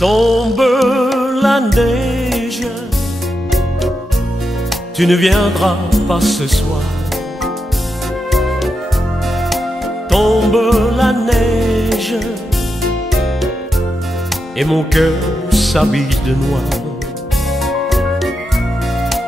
Tombe la neige, tu ne viendras pas ce soir. Tombe la neige, et mon cœur s'habille de noir.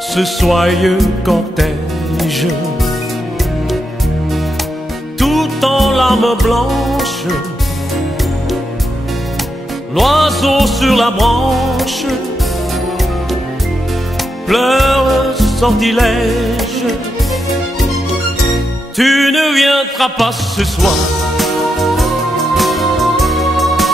Ce soyeux cortège, tout en larmes blanches L'oiseau sur la branche pleure sortilège. Tu ne viendras pas ce soir,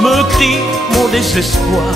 me crie mon désespoir.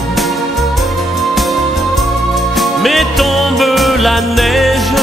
Mais tombe la neige,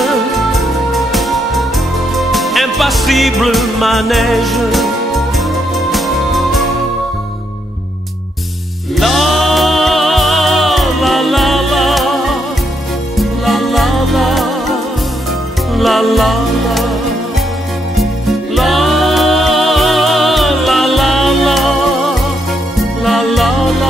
impassible manège.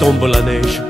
Tombe la neige.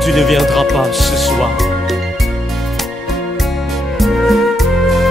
Tu ne viendras pas ce soir.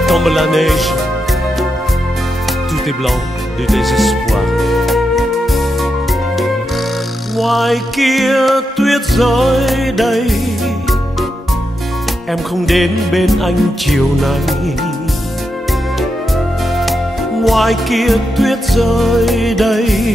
Tombe la neige. Tout est blanc de désespoir. Ngoài kia tuyết rơi đầy em không đến bên anh chiều nay. Ngoài kia tuyết rơi đầy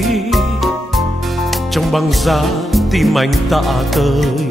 trong băng giá tim anh tạ tơi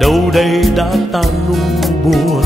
đâu đây đã tan nu buồn?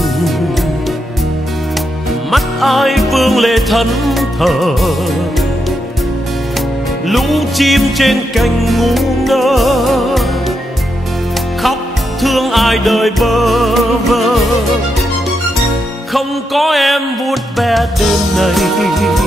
Mắt ai vương lệ thẫn thờ? Lũ chim trên cành ngu ngơ. Khóc thương ai đời bơ vơ? Không có em vuốt ve đêm nay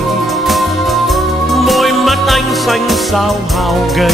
anh xanh sao hào gầy.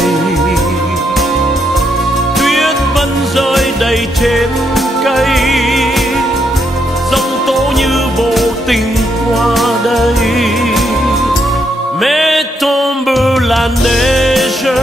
Tuyết vẫn rơi đầy trên cây giông tố như vô tình qua đây. La neige,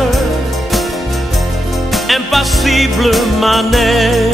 impassible manège